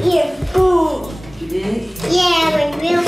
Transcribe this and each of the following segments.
Yeah, Yeah, we really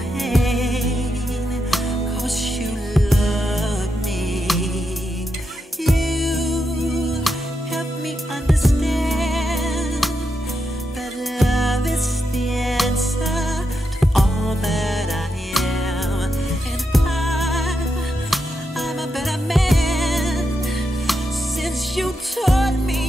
you taught me.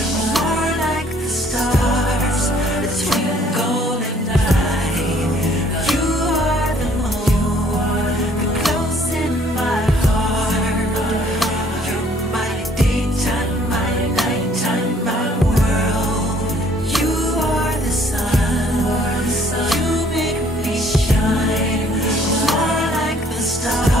stop.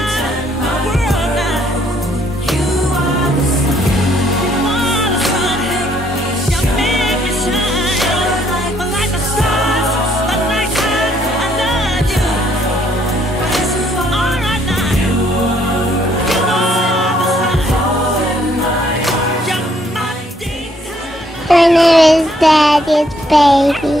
My name is Daddy's Baby.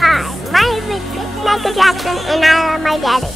Hi, my name is Michael Jackson and I love my daddy.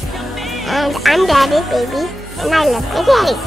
And I'm Daddy's Baby and I love my daddy.